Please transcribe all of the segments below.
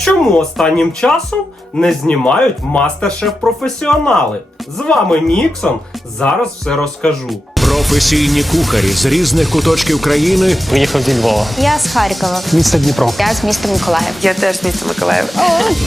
Чому останнім часом не знімають мастер-шеф професіонали? З вами Ніксон. Зараз все розкажу. Професійні кухарі з різних куточків країни Приїхав зі Львова. Я з Харкова. Місто Дніпро. Я з міста Миколаїв. Я теж з міста Миколаїв.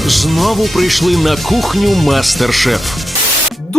знову прийшли на кухню Мастер-шеф.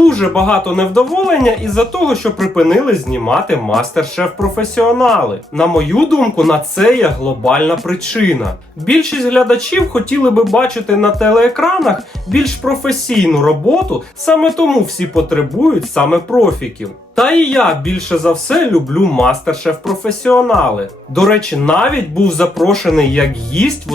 Дуже багато невдоволення із-за того, що припинили знімати мастер-шеф професіонали. На мою думку, на це є глобальна причина. Більшість глядачів хотіли би бачити на телеекранах більш професійну роботу, саме тому всі потребують саме профіків. Та і я більше за все люблю мастер-шеф професіонали. До речі, навіть був запрошений як гість в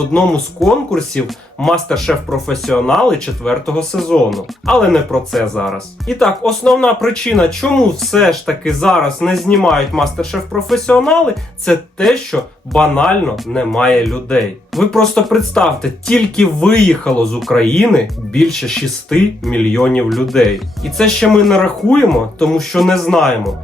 одному з конкурсів Мастер-шеф професіонали четвертого сезону. Але не про це зараз. І так, основна причина, чому все ж таки зараз не знімають мастер-шеф професіонали, це те, що банально немає людей. Ви просто представте, тільки виїхало з України більше 6 мільйонів людей. І це ще ми не рахуємо, тому що не знаємо,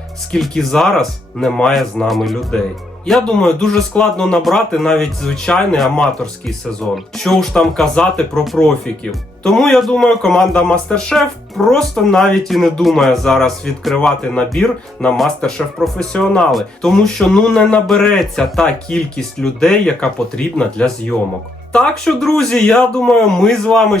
скільки зараз немає з нами людей. Я думаю, дуже складно набрати навіть звичайний аматорський сезон. Що ж там казати про профіків. Тому я думаю, команда Мастер-Шеф просто навіть і не думає зараз відкривати набір на Мастер-Шеф професіонали, тому що ну не набереться та кількість людей, яка потрібна для зйомок. Так що, друзі, я думаю, ми з вами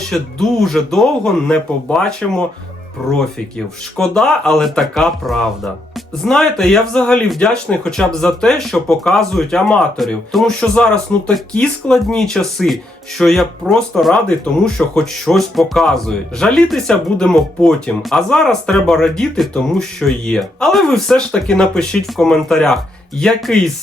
ще дуже довго не побачимо профіків. Шкода, але така правда. Знаєте, я взагалі вдячний хоча б за те, що показують аматорів, тому що зараз ну такі складні часи, що я просто радий тому, що хоч щось показують. Жалітися будемо потім, а зараз треба радіти тому, що є. Але ви все ж таки напишіть в коментарях. Який з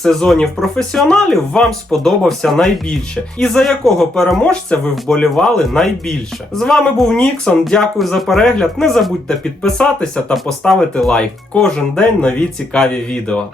сезонів професіоналів вам сподобався найбільше, і за якого переможця ви вболівали найбільше? З вами був Ніксон. Дякую за перегляд. Не забудьте підписатися та поставити лайк. Кожен день нові цікаві відео.